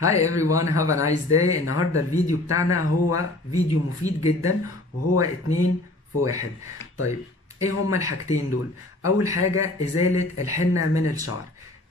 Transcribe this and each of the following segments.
هاي everyone have a nice day. النهارده الفيديو بتاعنا هو فيديو مفيد جدا وهو اتنين في واحد. طيب إيه هما الحاجتين دول؟ أول حاجة إزالة الحنة من الشعر.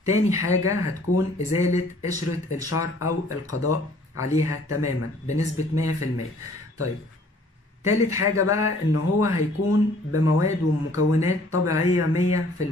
تاني حاجة هتكون إزالة قشرة الشعر أو القضاء عليها تماما بنسبة 100% طيب تالت حاجة بقى إن هو هيكون بمواد ومكونات طبيعية 100%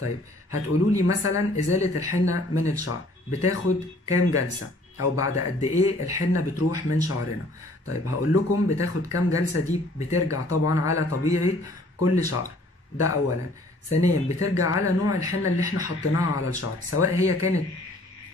طيب هتقولوا لي مثلا إزالة الحنة من الشعر. بتاخد كام جلسة؟ أو بعد قد إيه الحنة بتروح من شعرنا. طيب هقول لكم بتاخد كام جلسة دي بترجع طبعا على طبيعة كل شعر. ده اولا. ثانيا بترجع على نوع الحنة اللي إحنا حطيناها على الشعر سواء هي كانت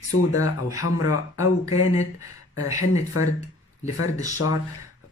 سودة أو حمراء أو كانت آه، حنة فرد لفرد الشعر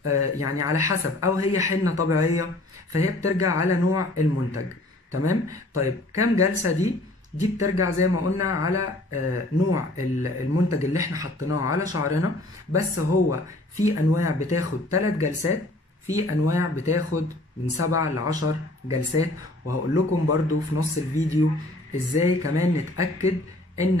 آه، يعني على حسب. أو هي حنة طبيعية فهي بترجع على نوع المنتج. تمام؟ طيب كام جلسة دي؟ دي بترجع زي ما قلنا على آه، نوع ال- المنتج اللي إحنا حطيناه على شعرنا. بس هو في انواع بتاخد 3 جلسات في انواع بتاخد من 7 ل 10 جلسات. وهقول لكم برضو في نص الفيديو إزاي كمان نتأكد ان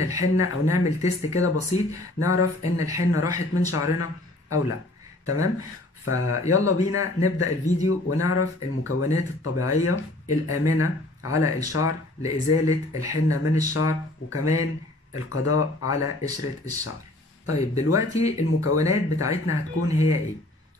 الحنة أو نعمل تيست كده بسيط نعرف ان الحنة راحت من شعرنا أو لا. تمام؟ فيلا بينا نبدأ الفيديو ونعرف المكونات الطبيعية الآمنة على الشعر لإزالة الحنة من الشعر وكمان القضاء على قشرة الشعر. طيب دلوقتي المكونات بتاعتنا هتكون هي إيه؟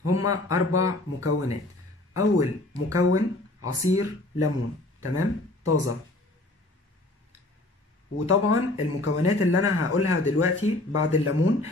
هما أربع مكونات. أول مكون عصير ليمون تمام؟ طازة. وطبعا المكونات اللي أنا هقولها دلوقتي بعد الليمون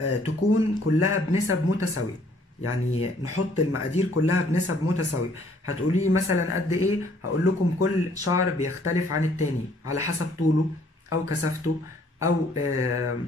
آه، تكون كلها بنسب متساوية. يعني نحط المقادير كلها بنسب متساوية. هتقولي لي مثلا قد إيه؟ هقول لكم كل شعر بيختلف عن التاني على حسب طوله أو كثافته أو آه،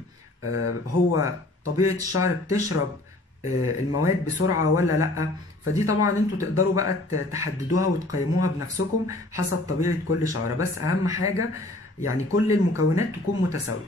آه، هو طبيعة الشعر بتشرب آه، المواد بسرعة ولا لأ. فدي طبعا أنتوا تقدروا بقى تحددوها وتقيموها بنفسكم حسب طبيعة كل شعرة بس أهم حاجة يعني كل المكونات تكون متساوية.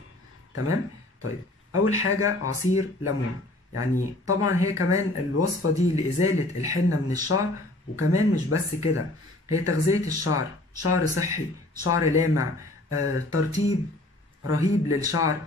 تمام؟ طيب أول حاجة عصير ليمون. يعني طبعا هي كمان الوصفة دي لإزالة الحنة من الشعر وكمان مش بس كده هي تغذية الشعر شعر صحي شعر لامع آه، ترطيب رهيب للشعر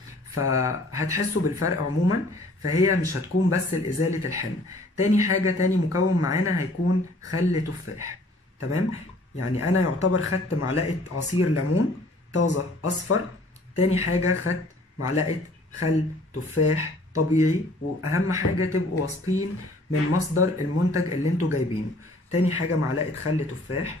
فهتحسوا بالفرق عموما فهي مش هتكون بس لإزالة الحنة. تاني حاجة تاني مكون معانا هيكون خل تفاح. تمام؟ يعني أنا يعتبر خدت معلقة عصير ليمون طازة أصفر. تاني حاجة خدت معلقة خل تفاح. طبيعي وأهم حاجة تبقوا واثقين من مصدر المنتج اللي أنتوا جايبينه. تاني حاجة معلقة خل تفاح.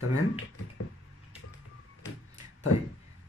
تمام؟ طيب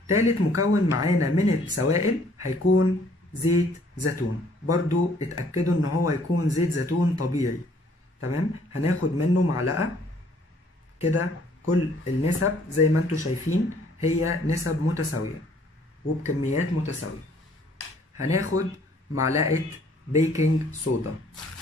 تالت مكون معانا من السوائل هيكون زيت زيتون. برضو اتأكدوا إن هو يكون زيت زيتون طبيعي. تمام؟ هناخد منه معلقة كده كل النسب زي ما أنتوا شايفين هي نسب متساوية وبكميات متساوية. هناخد معلقة baking soda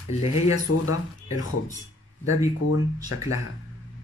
اللي هي صودا الخبز. ده بيكون شكلها.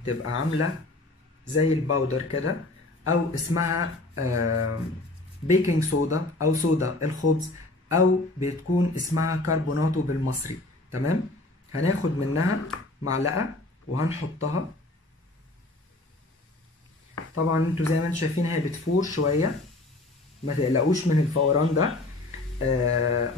تبقى عاملة زي ال powder كده أو اسمها baking soda أو صودا الخبز أو بتكون اسمها كربوناتو بالمصري. تمام؟ هناخد منها معلقة وهنحطها. طبعا أنتوا زي ما أنتوا شايفين هي بتفور شوية. ما تقلقوش من الفوران ده.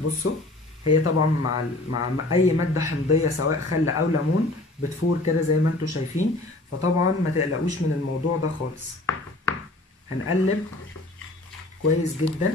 بصوا هي طبعا مع مع أي مادة حمضية سواء خل أو ليمون بتفور كده زي ما أنتوا شايفين. فطبعا ما تقلقوش من الموضوع ده خالص. هنقلب كويس جدا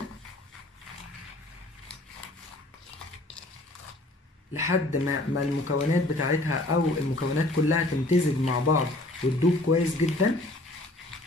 لحد ما ما المكونات بتاعتها أو المكونات كلها تمتزج مع بعض وتدوب كويس جدا.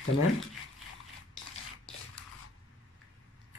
تمام؟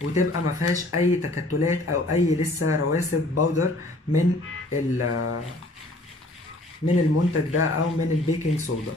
وتبقى ما فيهاش أي تكتلات أو أي لسه رواسب powder من ال من المنتج ده أو من ال baking soda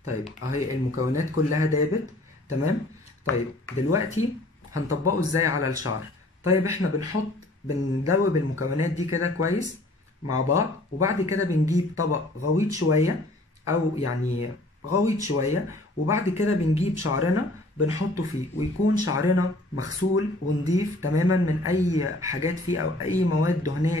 طيب أهي المكونات كلها دابت تمام؟ طيب دلوقتي هنطبقه إزاي على الشعر؟ طيب إحنا بنحط بندوب المكونات دي كده كويس مع بعض وبعد كده بنجيب طبق غويط شوية أو يعني غويط شوية وبعد كده بنجيب شعرنا بنحطه فيه ويكون شعرنا مغسول ونضيف تماما من أي حاجات فيه أو أي مواد دهنية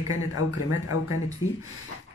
كانت أو كريمات أو كانت فيه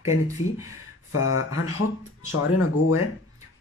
كانت فيه. فهنحط شعرنا جواه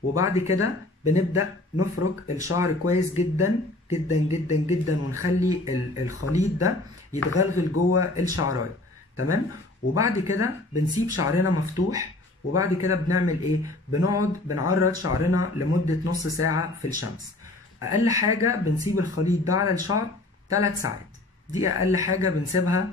وبعد كده بنبدأ نفرك الشعر كويس جدا جدا جدا جدا ونخلي ال- الخليط ده يتغلغل جوه الشعراية. تمام؟ وبعد كده بنسيب شعرنا مفتوح وبعد كده بنعمل إيه؟ بنقعد بنعرض شعرنا لمدة نص ساعة في الشمس. أقل حاجة بنسيب الخليط ده على الشعر 3 ساعات. دي أقل حاجة بنسيبها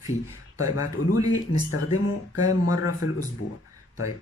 فيه. طيب هتقولوا لي نستخدمه كام مرة في الأسبوع؟ طيب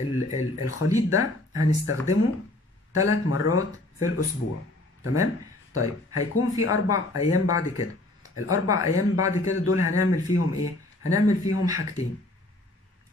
ال ال الخليط ده هنستخدمه 3 مرات في الأسبوع. تمام؟ طيب هيكون في أربع أيام بعد كده. الأربع أيام بعد كده دول هنعمل فيهم إيه؟ هنعمل فيهم حاجتين.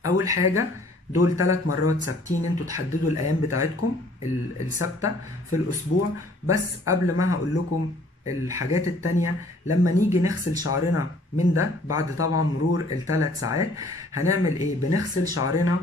أول حاجة دول ثلاث مرات ثابتين أنتوا تحددوا الأيام بتاعتكم ال- الثابتة في الأسبوع. بس قبل ما هقول لكم الحاجات التانية لما نيجي نغسل شعرنا من ده بعد طبعا مرور الثلاث ساعات هنعمل إيه؟ بنغسل شعرنا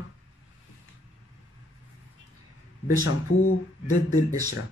بشامبو ضد القشرة.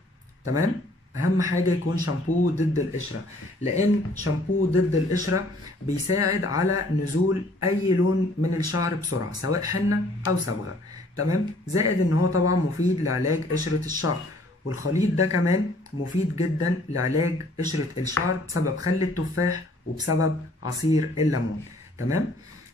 تمام؟ أهم حاجة يكون شامبو ضد القشرة لأن شامبو ضد القشرة بيساعد على نزول أي لون من الشعر بسرعة سواء حنة أو صبغة. تمام؟ زائد إن هو طبعا مفيد لعلاج قشرة الشعر والخليط ده كمان مفيد جدا لعلاج قشرة الشعر بسبب خل التفاح وبسبب عصير الليمون. تمام؟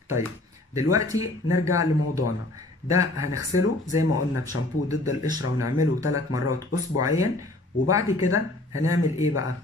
طيب دلوقتي نرجع لموضوعنا. ده هنغسله زي ما قلنا بشامبو ضد القشرة ونعمله 3 مرات أسبوعيا وبعد كده هنعمل إيه بقى؟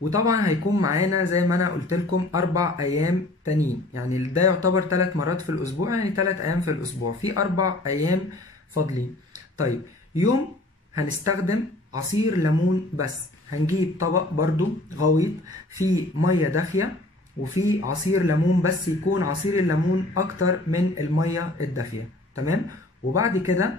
وطبعا هيكون معانا زي ما أنا قلت لكم أربع أيام تانيين. يعني ده يعتبر 3 مرات في الأسبوع يعني 3 أيام في الأسبوع. في أربع أيام فاضلين. طيب يوم هنستخدم عصير ليمون بس. هنجيب طبق برضو غويط فيه مية دافية وفي عصير ليمون بس يكون عصير الليمون أكتر من المية الدافية. تمام؟ وبعد كده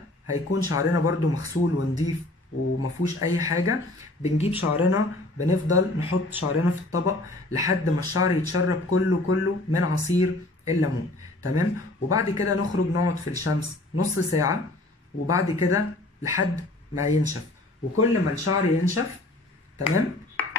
هيكون شعرنا برضو مغسول ونضيف ومفهوش أي حاجة بنجيب شعرنا بنفضل نحط شعرنا في الطبق لحد ما الشعر يتشرب كله كله من عصير الليمون تمام؟ وبعد كده نخرج نقعد في الشمس نص ساعة وبعد كده لحد ما ينشف. وكل ما الشعر ينشف تمام؟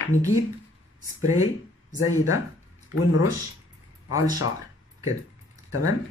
نجيب سبراي زي ده ونرش على الشعر كده. تمام؟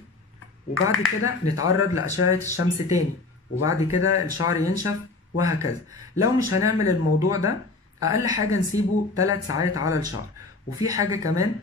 وبعد كده نتعرض لأشعة الشمس تاني. وبعد كده الشعر ينشف وهكذا. لو مش هنعمل الموضوع ده أقل حاجة نسيبه 3 ساعات على الشعر وفي حاجة كمان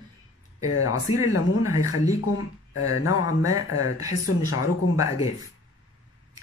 آه، عصير الليمون هيخليكم آه، نوعا ما آه، تحسوا إن شعركم بقى جاف.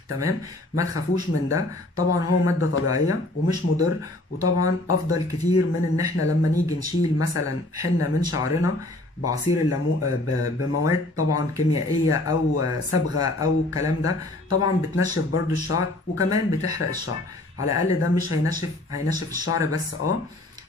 تمام؟ ما تخافوش من ده. طبعا هو مادة طبيعية ومش مضر. وطبعا أفضل كتير من إن إحنا لما نيجي نشيل مثلا حنة من شعرنا بعصير الليمون ب- بمواد طبعا كيميائية أو آه، صبغة أو الكلام ده طبعا بتنشف برضو الشعر وكمان بتحرق الشعر. على الأقل ده مش هينشف هينشف الشعر بس آه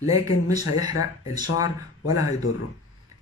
لكن مش هيحرق الشعر ولا هيضره.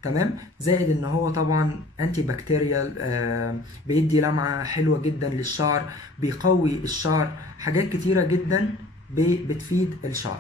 تمام؟ زائد إن هو طبعا انتي بكتيريال آه بيدي لمعة حلوة جدا للشعر بيقوي الشعر حاجات كتيرة جدا بتفيد الشعر.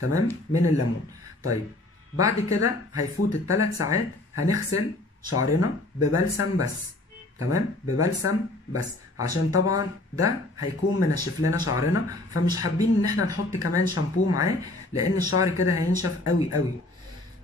تمام؟ من الليمون. طيب بعد كده هيفوت الثلاث ساعات هنغسل شعرنا ببلسم بس. تمام؟ ببلسم بس. عشان طبعا ده هيكون منشف لنا شعرنا فمش حابين إن إحنا نحط كمان شامبو معاه لأن الشعر كده هينشف قوي قوي.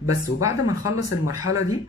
بس وبعد ما نخلص المرحلة دي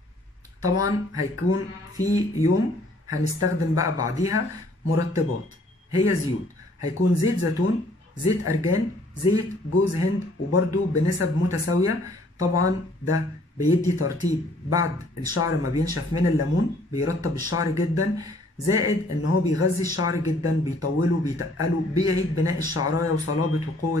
طبعا هيكون في يوم هنستخدم بقى بعديها مرطبات. هي زيوت. هيكون زيت زيتون زيت أرجان زيت جوز هند وبرده بنسب متساوية طبعا ده بيدي ترطيب بعد الشعر ما بينشف من الليمون بيرطب الشعر جدا زائد إن هو بيغذي الشعر جدا بيطوله بيتقله بيعيد بناء الشعراية وصلابة وقوة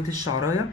الشعراية.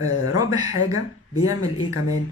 آه، رابع حاجة بيعمل إيه كمان؟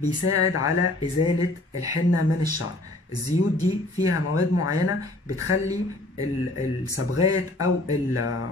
بيساعد على إزالة الحنة من الشعر. الزيوت دي فيها مواد معينة بتخلي ال- الصبغات أو ال-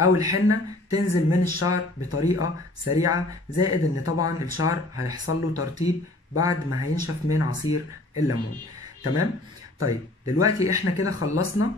أو الحنة تنزل من الشعر بطريقة سريعة زائد إن طبعا الشعر هيحصل له ترطيب بعد ما هينشف من عصير الليمون. تمام؟ طيب دلوقتي إحنا كده خلصنا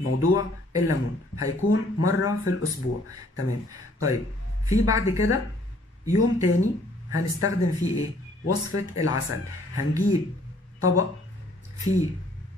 موضوع الليمون. هيكون مرة في الأسبوع. تمام؟ طيب في بعد كده يوم تاني هنستخدم فيه إيه؟ وصفة العسل. هنجيب طبق فيه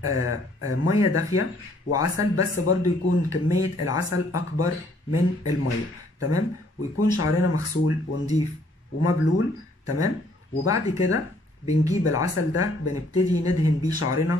آه، آه، مية دافية وعسل بس برضو يكون كمية العسل أكبر من المية تمام؟ ويكون شعرنا مغسول ونضيف ومبلول تمام؟ وبعد كده بنجيب العسل ده بنبتدي ندهن بيه شعرنا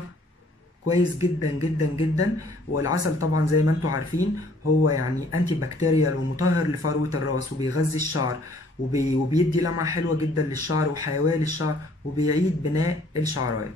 كويس جدا جدا جدا. والعسل طبعا زي ما أنتم عارفين هو يعني انتي بكتيريال ومطهر لفروة الرأس وبيغذي الشعر وبي وبيدي لمعة حلوة جدا للشعر وحيوية للشعر وبيعيد بناء الشعراية.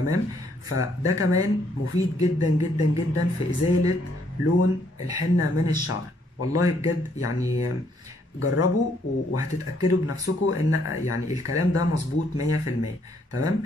تمام؟ فده كمان مفيد جدا جدا جدا في إزالة لون الحنة من الشعر. والله بجد يعني جربوا وهتتأكدوا بنفسكم إن يعني الكلام ده مظبوط 100% تمام؟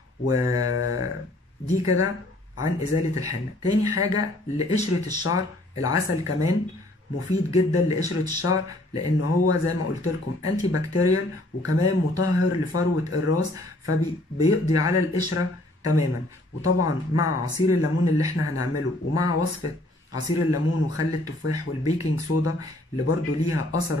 ودي كده عن إزالة الحنة. تاني حاجة لقشرة الشعر العسل كمان مفيد جدا لقشرة الشعر لأن هو زي ما قلت لكم antibacterial وكمان مطهر لفروة الراس فبيقضي على القشرة تماما. وطبعا مع عصير الليمون اللي إحنا هنعمله ومع وصفة عصير الليمون وخل التفاح وال baking soda اللي برضو ليها أثر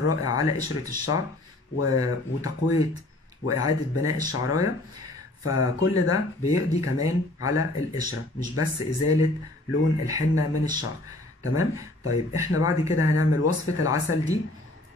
رائع على قشرة الشعر وتقوية وإعادة بناء الشعراية. فكل ده بيقضي كمان على القشرة مش بس إزالة لون الحنة من الشعر. تمام؟ طيب إحنا بعد كده هنعمل وصفة العسل دي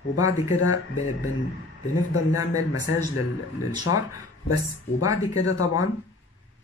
وبعد كده بن بنفضل نعمل مساج للشعر بس. وبعد كده طبعا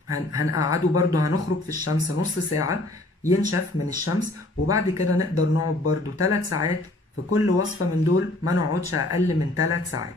هنقعده برضو هنخرج في الشمس نص ساعة ينشف من الشمس وبعد كده نقدر نقعد برضو 3 ساعات في كل وصفة من دول ما نقعدش أقل من 3 ساعات.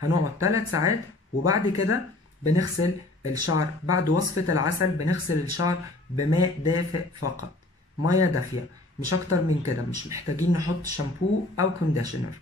هنقعد 3 ساعات وبعد كده بنغسل الشعر. بعد وصفة العسل بنغسل الشعر بماء دافئ فقط. مية دافية. مش أكتر من كده. مش محتاجين نحط شامبو أو كونديشنر.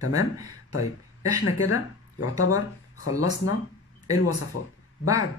تمام؟ طيب إحنا كده يعتبر خلصنا الوصفات. بعد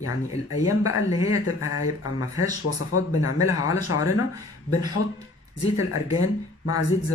يعني الأيام بقى اللي هي تبقى هيبقى ما فيهاش وصفات بنعملها على شعرنا بنحط زيت الأرجان مع زيت ز...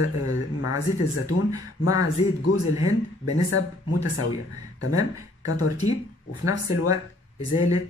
مع زيت الزيتون مع زيت جوز الهند بنسب متساوية تمام؟ كترتيب وفي نفس الوقت إزالة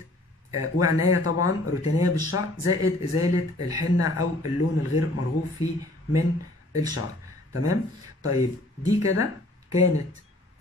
وعناية طبعا روتينية بالشعر زائد إزالة الحنة أو اللون الغير مرغوب فيه من الشعر تمام؟ طيب دي كده كانت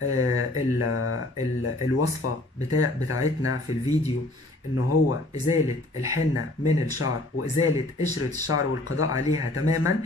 ال ال الوصفة بتاع بتاعتنا في الفيديو إن هو إزالة الحنة من الشعر وإزالة قشرة الشعر والقضاء عليها تماما.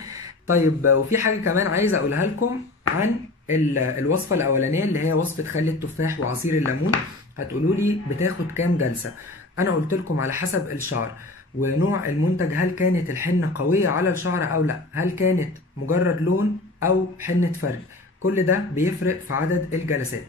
طيب وفي حاجة كمان عايز أقولها لكم عن الوصفة الأولانية اللي هي وصفة خل التفاح وعصير الليمون. هتقولوا لي بتاخد كام جلسة؟ أنا قلت لكم على حسب الشعر. ونوع المنتج هل كانت الحنة قوية على الشعر أو لأ؟ هل كانت مجرد لون أو حنة فرد؟ كل ده بيفرق في عدد الجلسات.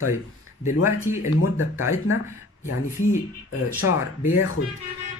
طيب دلوقتي المدة بتاعتنا يعني في شعر بياخد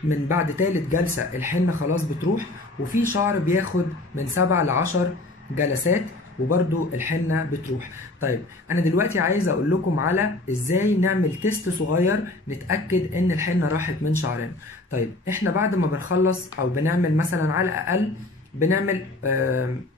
من بعد تالت جلسة الحنة خلاص بتروح وفي شعر بياخد من سبع لعشر جلسات وبرده الحنة بتروح. طيب أنا دلوقتي عايز أقول لكم على إزاي نعمل تيست صغير نتأكد إن الحنة راحت من شعرنا. طيب إحنا بعد ما بنخلص أو بنعمل مثلا على الأقل بنعمل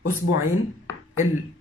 أسبوعين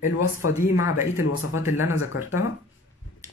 الوصفة دي مع بقية الوصفات اللي أنا ذكرتها.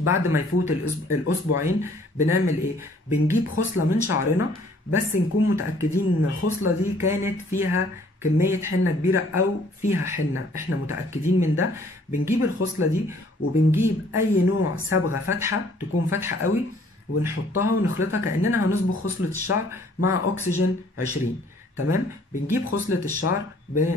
بعد ما يفوت الأسبوعين بنعمل إيه؟ بنجيب خصلة من شعرنا بس نكون متأكدين إن الخصلة دي كانت فيها كمية حنة كبيرة أو فيها حنة. إحنا متأكدين من ده. بنجيب الخصلة دي وبنجيب أي نوع صبغة فاتحة تكون فاتحة قوي ونحطها ونخلطها كأننا هنصبغ خصلة الشعر مع أكسجين 20 تمام؟ بنجيب خصلة الشعر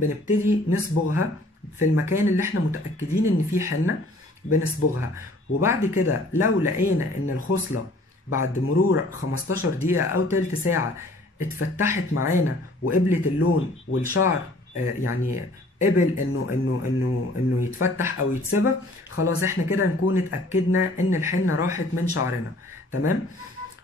بنبتدي نصبغها في المكان اللي إحنا متأكدين ان فيه حنة بنصبغها وبعد كده لو لقينا ان الخصلة بعد مرور 15 دقيقة أو تلت ساعة اتفتحت معانا وقبلت اللون والشعر يعني قبل انه انه انه انه يتفتح أو يتصبغ خلاص إحنا كده نكون اتأكدنا ان الحنة راحت من شعرنا. تمام؟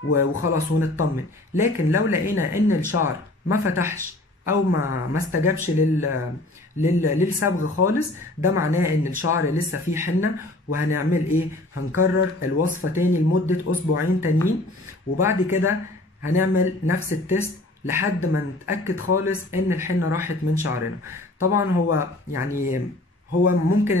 وخلاص ونطمن. لكن لو لقينا ان الشعر ما فتحش أو ما ما استجابش لل للصبغ خالص. ده معناه إن الشعر لسه فيه حنة وهنعمل إيه؟ هنكرر الوصفة تاني لمدة أسبوعين تانيين. وبعد كده هنعمل نفس التست لحد ما نتأكد خالص إن الحنة راحت من شعرنا. طبعا هو يعني هو ممكن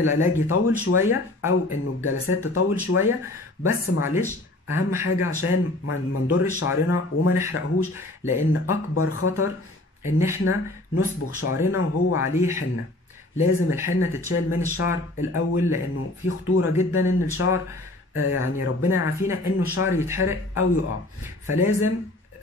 العلاج يطول شوية أو إنه الجلسات تطول شوية بس معلش أهم حاجة عشان ما نضرش شعرنا وما نحرقهوش لأن أكبر خطر إن إحنا نصبغ شعرنا وهو عليه حنة. لازم الحنة تتشال من الشعر الأول لأنه في خطورة جدا إن الشعر يعني ربنا يعافينا إنه الشعر يتحرق أو يقع. فلازم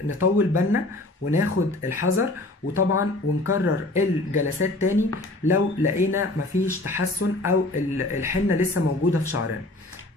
نطول بالنا وناخد الحذر وطبعا ونكرر الجلسات تاني لو لقينا مفيش تحسن أو الحنة لسه موجودة في شعرنا.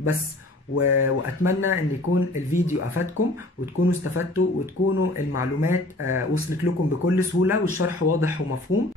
بس وأتمنى إن يكون الفيديو أفادكم وتكونوا استفدتوا وتكونوا المعلومات آه، وصلت لكم بكل سهولة والشرح واضح ومفهوم.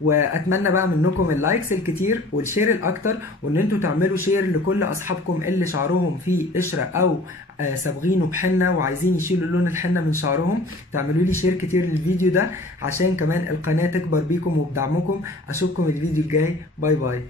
وأتمنى بقى منكم ال likes الكتير وال share الأكتر وإن أنتوا تعملوا share لكل أصحابكم اللي شعرهم فيه قشرة أو آه، صابغينه بحنة وعايزين يشيلوا لون الحنة من شعرهم تعملوا لي share كتير للفيديو ده عشان كمان القناة تكبر بيكم وبدعمكم. أشوفكم الفيديو الجاي. bye bye.